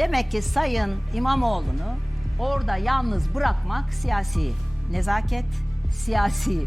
Demek ki Sayın İmamoğlu'nu orada yalnız bırakmak siyasi nezaket, siyasi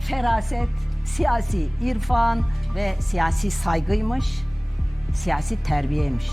feraset, siyasi irfan ve siyasi saygıymış, siyasi terbiyeymiş.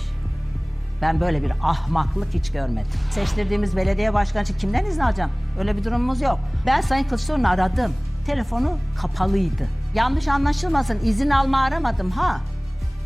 Ben böyle bir ahmaklık hiç görmedim. Seçtirdiğimiz belediye başkanı için kimden izin alacağım? Öyle bir durumumuz yok. Ben Sayın Kılıçdaroğlu'nu aradım. Telefonu kapalıydı. Yanlış anlaşılmasın izin alma aramadım ha.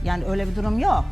Yani öyle bir durum yok.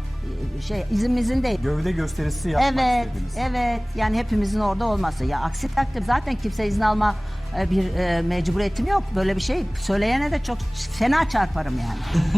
Şey izin değil. Gövde gösterisi yapmak Evet, istediniz. evet. Yani hepimizin orada olması. Ya aksi takdirde zaten kimse izin alma e, bir e, mecburiyetim yok. Böyle bir şey söyleyene de çok fena çarparım yani.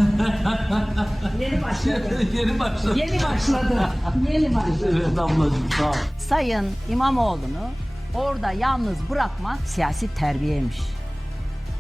Yeni başladı. Yeni başladı. Yeni başladı. Yeni başladı. Evet ablacığım sağ ol. Sayın İmamoğlu'nu orada yalnız bırakmak siyasi terbiyeymiş.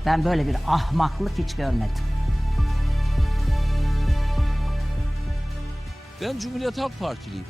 Ben böyle bir ahmaklık hiç görmedim. Ben Cumhuriyet Halk Partiliyim.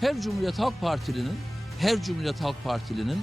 Her Cumhuriyet Halk Partilinin, her Cumhuriyet Halk Partilinin,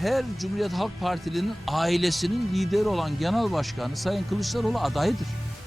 her Cumhuriyet Halk Partilinin ailesinin lideri olan Genel Başkanı Sayın Kılıçdaroğlu adayıdır.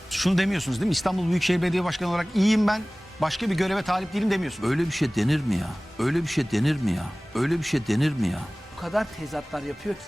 Şunu demiyorsunuz değil mi? İstanbul Büyükşehir Belediye Başkanı olarak iyiyim ben. Başka bir göreve talip değilim demiyorsunuz. Öyle bir şey denir mi ya? Öyle bir şey denir mi ya? Öyle bir şey denir mi ya? o kadar tezatlar yapıyor ki.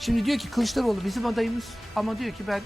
Şimdi diyor ki Kılıçdaroğlu bizim adayımız ama diyor ki ben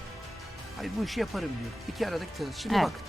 hayır bu işi yaparım diyor. İki aradaki tezat. Şimdi Evet. bakın.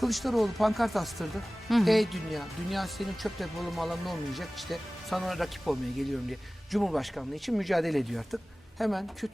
Kılıçdaroğlu pankart astırdı. Ey dünya, dünya senin çöp depolama alanın olmayacak. İşte sana rakip olmaya geliyorum diye. Cumhurbaşkanlığı için mücadele ediyor artık. Hemen küt.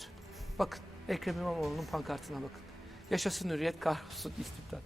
Bakın Ekrem İmamoğlu'nun pankartına bakın. Yaşasın hürriyet, kahrolsun istibdat.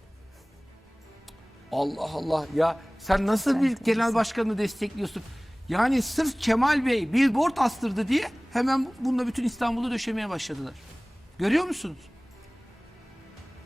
Allah Allah ya sen nasıl bir genel başkanı destekliyorsun? Yani sırf Kemal Bey billboard astırdı diye hemen bununla bütün İstanbul'u döşemeye başladılar. Görüyor musunuz?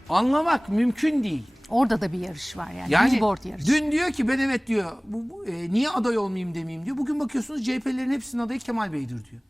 Anlamak mümkün değil. Orada da bir yarış var yani. Yani Billboard yarışı. dün diyor ki ben evet diyor. Bu, bu, e, niye aday olmayayım demeyeyim diyor. Bugün bakıyorsunuz CHP'lerin hepsinin adayı Kemal Bey'dir diyor.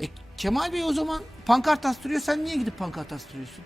E, Kemal Bey o zaman pankart astırıyor. Sen niye gidip pankart astırıyorsun?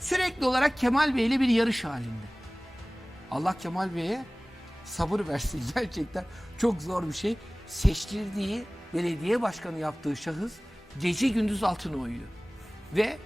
Sürekli olarak Kemal Bey ile bir yarış halinde. Allah Kemal Bey'e sabır versin gerçekten. Çok zor bir şey. Seçtirdiği belediye başkanı yaptığı şahıs gece gündüz altına uyuyor. Ve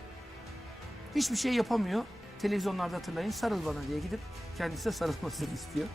hiçbir şey yapamıyor. Televizyonlarda hatırlayın sarıl bana diye gidip kendisine sarılmasını istiyor.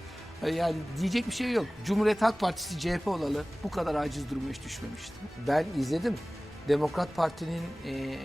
Yani diyecek bir şey yok. Cumhuriyet Halk Partisi CHP olalı bu kadar aciz duruma hiç düşmemişti. Ben izledim. Demokrat Parti'nin eee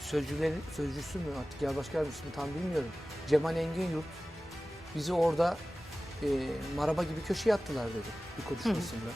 sözcüleri, sözcüsü mü artık ya başka yardımcısı mı tam bilmiyorum. Cemal Engin Yurt bizi orada eee maraba gibi köşeye attılar dedi bir konuşmasında.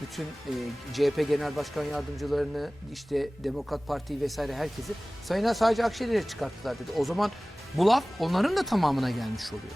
Bütün eee, CHP Genel Başkan Yardımcılarını işte Demokrat Parti'yi vesaire herkesi Sayın sadece Akşener'e çıkarttılar dedi. O zaman bu laf onların da tamamına gelmiş oluyor.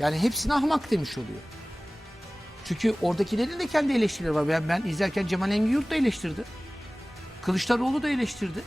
Yani hepsine ahmak demiş oluyor. Çünkü oradakilerin de kendi eleştirileri var. Ben, ben izlerken Cemal Engin da eleştirdi. Kılıçdaroğlu da eleştirdi.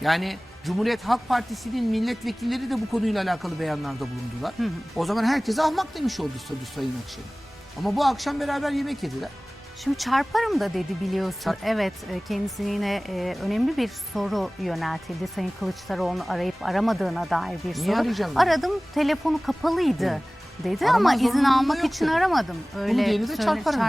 Yani Cumhuriyet Halk Partisi'nin milletvekilleri de bu konuyla alakalı beyanlarda bulundular. O zaman herkese ahmak demiş oldu Sayın Akşener. Ama bu akşam beraber yemek yediler. Şimdi çarparım da dedi biliyorsun. Çarp- Evet e, kendisine yine e, önemli bir soru yöneltildi. Sayın Kılıçdaroğlu'nu arayıp aramadığına dair bir Niye soru. dedi. Aradım telefonu kapalıydı Evet. dedi Arama ama izin almak yok için dedi. aramadım. Öyle diyeni de söyle- çarparım dedi.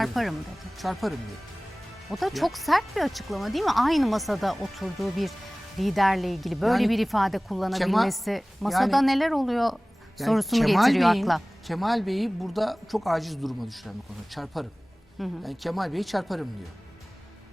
çarparım dedi. Çarparım diyor. O da çok sert bir açıklama değil mi? Aynı masada oturduğu bir liderle ilgili böyle Yani bir ifade kullanabilmesi masada yani- neler oluyor Yani sorusunu Kemal getiriyor Bey'in- akla. Kemal Bey'i burada çok aciz duruma düşüren bir konu. Çarparım. Yani Kemal Bey'i çarparım diyor.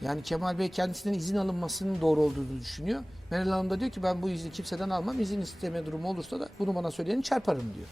Yani Kemal Bey kendisinden izin alınmasının doğru olduğunu düşünüyor. Meral Hanım da diyor ki ben bu izni kimseden almam. İzin isteme durumu olursa da bunu bana söyleyeni çarparım diyor.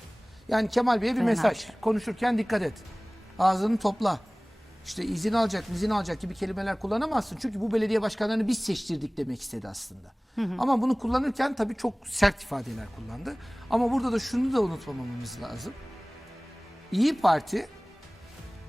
Yani Kemal Bey'e bir Fena mesaj. şey. Konuşurken dikkat et. Ağzını topla. İşte izin alacak, izin alacak gibi kelimeler kullanamazsın. Çünkü bu belediye başkanlarını biz seçtirdik demek istedi aslında. Ama bunu kullanırken tabii çok sert ifadeler kullandı. Ama burada da şunu da unutmamamız lazım. İyi Parti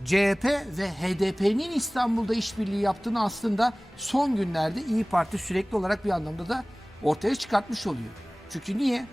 CHP ve HDP'nin İstanbul'da işbirliği yaptığını aslında son günlerde İyi Parti sürekli olarak bir anlamda da ortaya çıkartmış oluyor. Çünkü niye?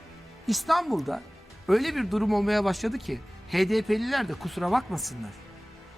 İstanbul'da öyle bir durum olmaya başladı ki HDP'liler de kusura bakmasınlar.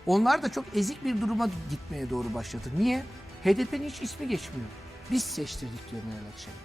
Onlar da çok ezik bir duruma gitmeye doğru başladı. Niye? HDP'nin hiç ismi geçmiyor. Biz seçtirdik diyor Meral Akşener.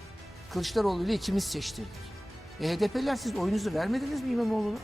Kılıçdaroğlu ile ikimiz seçtirdik. E HDP'liler siz oyunuzu vermediniz mi İmamoğlu'na?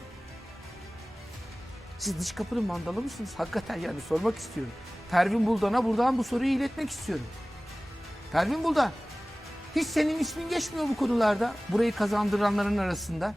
Siz dış kapının mandalı mısınız? Hakikaten yani sormak istiyorum. Pervin Buldan'a buradan bu soruyu iletmek istiyorum. Pervin Buldan, hiç senin ismin geçmiyor bu konularda. Burayı kazandıranların arasında.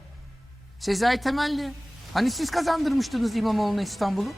Sezai Temelli, Hani siz kazandırmıştınız İmamoğlu'na İstanbul'u?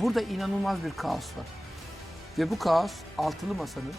Burada inanılmaz bir kaos var. Ve bu kaos altılı masanın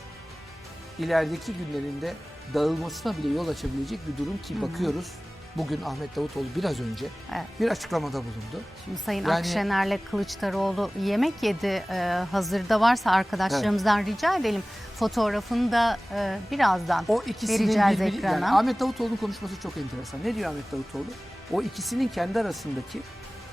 ilerideki günlerinde dağılmasına bile yol açabilecek bir durum ki bakıyoruz. Bugün Ahmet Davutoğlu biraz önce Evet. bir açıklamada bulundu. Şimdi Sayın Yani- Akşener'le Kılıçdaroğlu yemek yedi. Ee, hazırda varsa arkadaşlarımızdan rica edelim. Fotoğrafını da e, birazdan O ikisinin vereceğiz birbiri, ekrana. yani Ahmet Davutoğlu'nun konuşması çok enteresan. Ne diyor Ahmet Davutoğlu? O ikisinin kendi arasındaki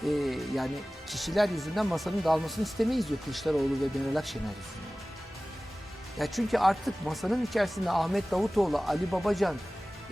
e, yani kişiler yüzünden masanın dağılmasını istemeyiz diyor Kılıçdaroğlu ve Meral Akşener yüzünden. Ya çünkü artık masanın içerisinde Ahmet Davutoğlu, Ali Babacan,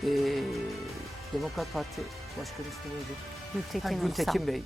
e, Demokrat Parti Başkanı ismi neydi? Gültekin, Ha. Gültekin Bey.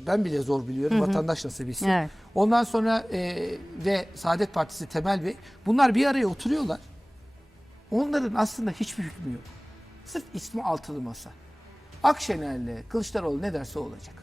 Ben bile zor biliyorum. Vatandaş nasıl bilsin. Evet. Ondan sonra e, ve Saadet Partisi Temel Bey. Bunlar bir araya oturuyorlar. Onların aslında hiçbir hükmü yok. Sırf ismi altılı masa. Akşener'le Kılıçdaroğlu ne derse olacak.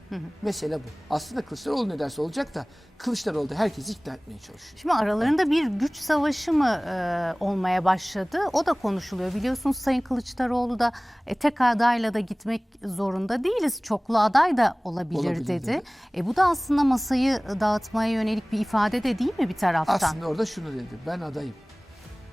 Mesele bu. Aslında Kılıçdaroğlu ne derse olacak da Kılıçdaroğlu da herkesi ikna etmeye çalışıyor. Şimdi aralarında bir güç savaşı mı e, olmaya başladı? O da konuşuluyor. Biliyorsunuz Sayın Kılıçdaroğlu da e, tek adayla da gitmek zorunda değiliz. Çoklu aday da olabilir, Olabilir dedi. dedi. E, bu da aslında masayı dağıtmaya yönelik bir ifade de değil mi bir taraftan? Aslında orada şunu dedi. Ben adayım.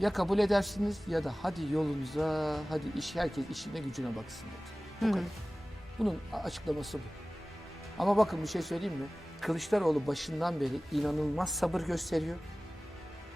Ya kabul edersiniz ya da hadi yolunuza, hadi iş herkes işine gücüne baksın dedi. O kadar. Bunun açıklaması bu. Ama bakın bir şey söyleyeyim mi? Kılıçdaroğlu başından beri inanılmaz sabır gösteriyor.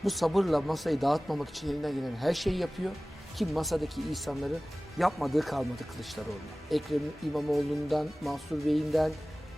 Bu sabırla masayı dağıtmamak için elinden gelen her şeyi yapıyor. Ki masadaki insanların yapmadığı kalmadı Kılıçdaroğlu'na. Ekrem İmamoğlu'ndan, Mansur Bey'inden,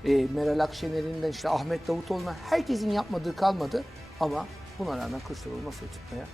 e, Meral Akşener'inden, işte Ahmet Davutoğlu'na herkesin yapmadığı kalmadı. Ama buna rağmen Kılıçdaroğlu masayı tutmaya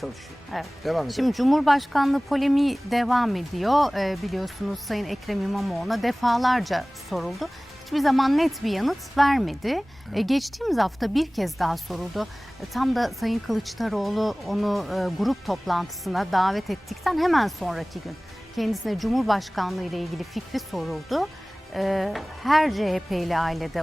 çalışıyor. Evet. Devam edelim. Şimdi Cumhurbaşkanlığı polemiği devam ediyor. Ee, biliyorsunuz Sayın Ekrem İmamoğlu'na defalarca soruldu. Hiçbir zaman net bir yanıt vermedi. Ee, geçtiğimiz hafta bir kez daha soruldu. Ee, tam da Sayın Kılıçdaroğlu onu e, grup toplantısına davet ettikten hemen sonraki gün kendisine Cumhurbaşkanlığı ile ilgili fikri soruldu. Ee, her CHP'li ailede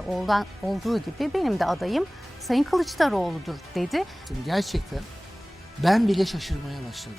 olan, olduğu gibi benim de adayım Sayın Kılıçdaroğlu'dur dedi. Gerçekten ben bile şaşırmaya başladım.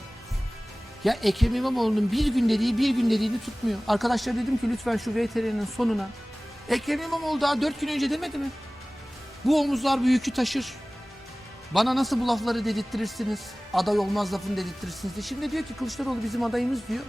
Ya Ekrem İmamoğlu'nun bir gün dediği bir gün dediğini tutmuyor. Arkadaşlar dedim ki lütfen şu VTR'nin sonuna. Ekrem İmamoğlu daha dört gün önce demedi mi? Bu omuzlar bu yükü taşır. Bana nasıl bu lafları dedirttirirsiniz? Aday olmaz lafını dedirttirirsiniz diye. Şimdi diyor ki Kılıçdaroğlu bizim adayımız diyor.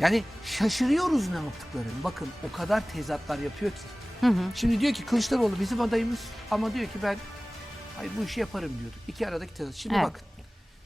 Yani şaşırıyoruz ne yaptıklarını. Bakın o kadar tezatlar yapıyor ki. Şimdi diyor ki Kılıçdaroğlu bizim adayımız ama diyor ki ben hayır bu işi yaparım diyordu. İki aradaki tezat. Şimdi Evet. bakın.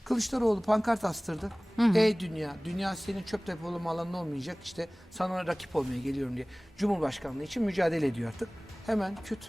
Kılıçdaroğlu pankart astırdı. Ey dünya, dünya senin çöp depolama alanın olmayacak. İşte sana rakip olmaya geliyorum diye. Cumhurbaşkanlığı için mücadele ediyor artık. Hemen küt.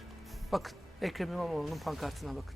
Bakın Ekrem İmamoğlu'nun pankartına bakın.